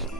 Thank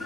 you.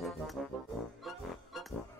なるほど。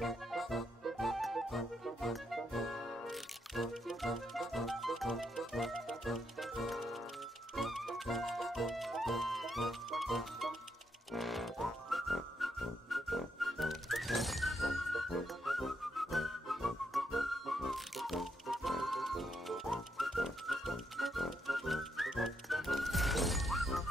Bye.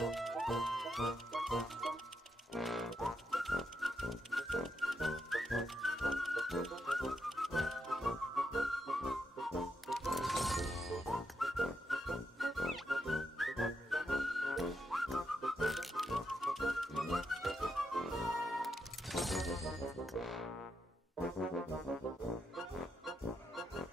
えっ?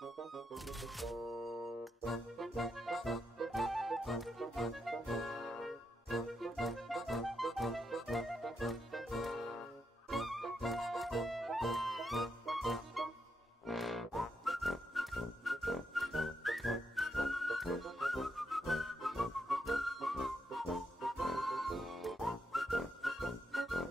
Thank you.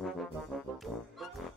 Thank you.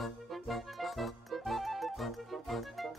Thank you.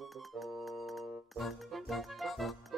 Thank you.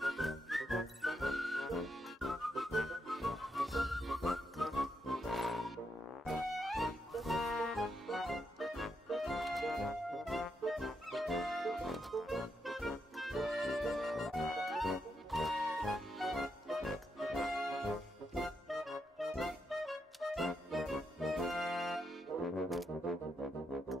うん。